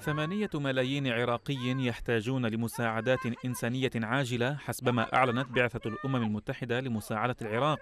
ثمانية ملايين عراقي يحتاجون لمساعدات إنسانية عاجلة حسبما أعلنت بعثة الأمم المتحدة لمساعدة العراق.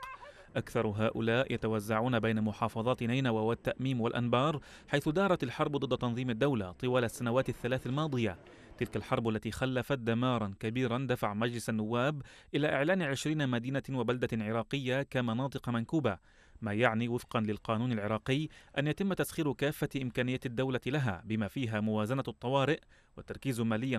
أكثر هؤلاء يتوزعون بين محافظات نينوى والتأميم والأنبار حيث دارت الحرب ضد تنظيم الدولة طوال السنوات الثلاث الماضية. تلك الحرب التي خلفت دمارا كبيرا دفع مجلس النواب إلى إعلان عشرين مدينة وبلدة عراقية كمناطق منكوبة. ما يعني وفقا للقانون العراقي أن يتم تسخير كافة إمكانيات الدولة لها بما فيها موازنة الطوارئ والتركيز ماليا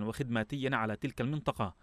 وخدماتيا على تلك المنطقة.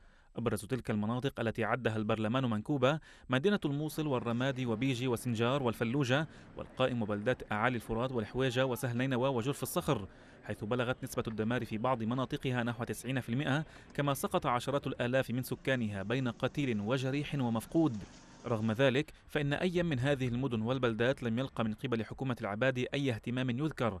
أبرز تلك المناطق التي عدها البرلمان منكوبة مدينة الموصل والرمادي وبيجي وسنجار والفلوجة والقائم وبلدات أعالي الفرات والحويجة وسهل نينوى وجرف الصخر حيث بلغت نسبة الدمار في بعض مناطقها نحو 90% كما سقط عشرات الآلاف من سكانها بين قتيل وجريح ومفقود. رغم ذلك فإن أي من هذه المدن والبلدات لم يلقى من قبل حكومة العبادي أي اهتمام يذكر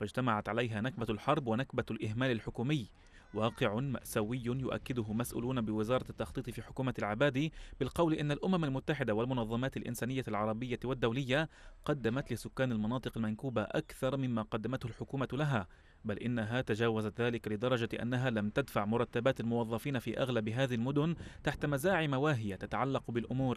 فاجتمعت عليها نكبة الحرب ونكبة الإهمال الحكومي. واقع مأساوي يؤكده مسؤولون بوزارة التخطيط في حكومة العبادي بالقول إن الأمم المتحدة والمنظمات الإنسانية العربية والدولية قدمت لسكان المناطق المنكوبة أكثر مما قدمته الحكومة لها. بل إنها تجاوزت ذلك لدرجة أنها لم تدفع مرتبات الموظفين في أغلب هذه المدن تحت مزاعم واهية تتعلق بالأمور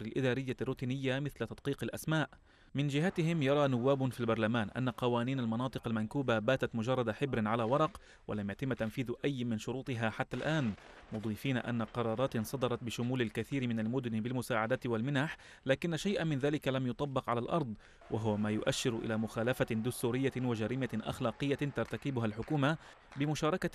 الإدارية الروتينية مثل تدقيق الأسماء. من جهتهم يرى نواب في البرلمان أن قوانين المناطق المنكوبة باتت مجرد حبر على ورق ولم يتم تنفيذ أي من شروطها حتى الآن. مضيفين أن قرارات صدرت بشمول الكثير من المدن بالمساعدات والمنح لكن شيئا من ذلك لم يطبق على الأرض وهو ما يؤشر إلى مخالفة دستورية وجريمة أخلاقية ترتكبها الحكومة بمشاركة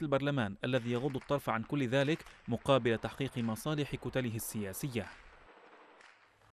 البرلمان الذي يغض الطرف عن كل ذلك مقابل تحقيق مصالح كتله السياسية.